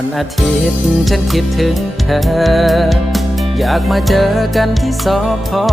วันอาทิตย์ฉันคิดถึงเธอ อยากมาเจอกันที่สพอ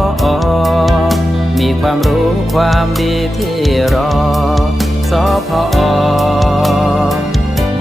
มีความรู้ความดีที่รอสพอ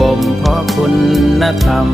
บ่มเพาะคุณธรรม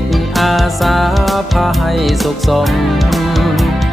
จิตอาสาพาให้สุขสม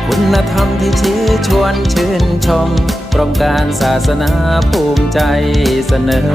คุณธรรมที่ชี้ชวนชื่นชมกรมการศาสนาภูมิใจเสนอ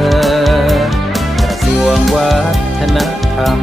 กระทรวงวัฒนธรรม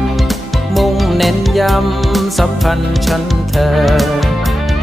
มุ่งเน้นย้ำสัมพันธ์ชั้นเธอ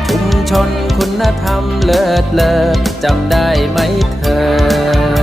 ชุมชนคุณธรรมเลิศเลอจำได้ไหมเธอ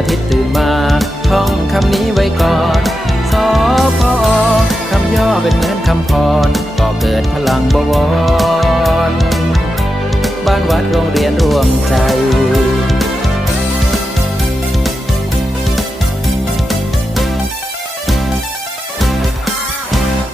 อาทิตย์ตื่นมาท่องคำนี้ไว้ก่อนสอพอคำย่อเป็นเหมือนคำพรก็เกิดพลังบวร บ้านวัดโรงเรียนร่วมใจ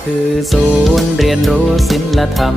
คือศูนย์เรียนรู้ศิลธรรม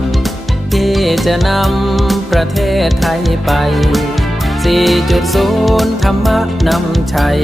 ที่จะนำประเทศไทยไป 4.0 ธรรมะนำชัย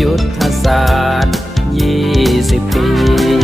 ยุทธศาสตร์ 20 ปี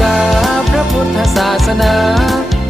ษาพระพุทธศาสนา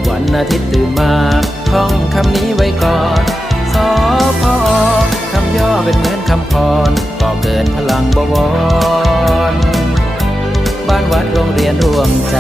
วันอาทิตย์ตื่นมาท่องคำนี้ไว้ก่อนสอพอคำย่อเป็นเหมือนคำพรก็เกิดพลังบวร บ้านวัดโรงเรียนรวมใจ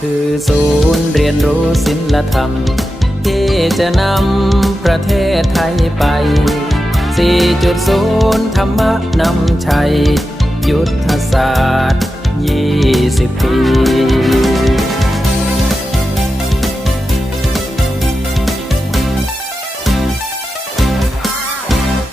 คือศูนย์เรียนรู้ศิลธรรม จะนำประเทศไทยไป 4.0 ธรรมะนำชัย ยุทธศาสตร์ 20 ปี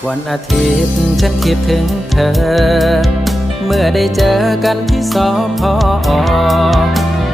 วันอาทิตย์ฉันคิดถึงเธอ เมื่อได้เจอกันที่สพอ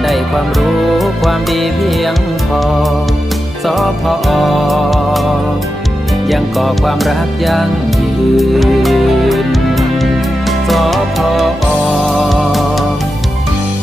ได้ความรู้ความดีเพียงพอ สพอยังก่อความรักยั่งยืนสพอ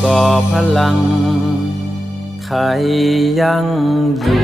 ก่อพลังไทยยั่งยื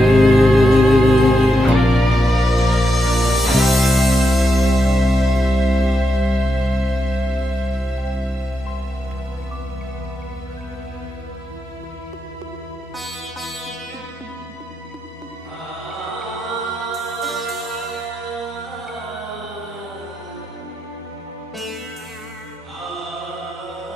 น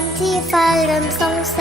วันที่ฟ้าเริ่มส่องแส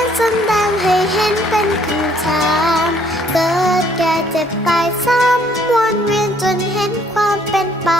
งจนแดงให้เห็นเป็นคุณชามเกิดแก่เจ็บตายซ้ำวนเวียนจนเห็นความเป็นไป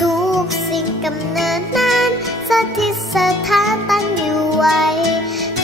ทุกสิ่งกำเนิดนั้นสถิตสถานตั้งอยู่ไว้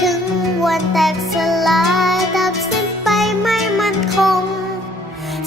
ถึงวันแตกสลายดับสิ้นไปไม่มั่นคง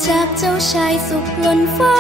จากเจ้าชายสุขล้นฟ้า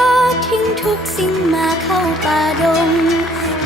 ทิ้งทุกสิ่งมาเข้าป่าดง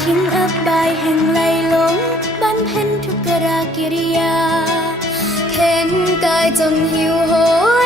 ทิ้งอบายแห่งไหลหลงบำเพ็ญทุกรากิริยา เห็นกายจนหิวโห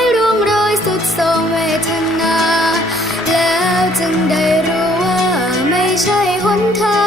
ยร่วงโรยสุดโทรมเวทนา แล้วจึงได้รู้ว่าไม่ใช่หนทาง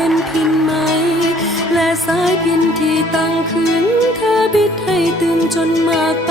เป็นพินไหม และสายพินที่ตั้งขึ้นเธอบิดให้ตื่นจนมากไป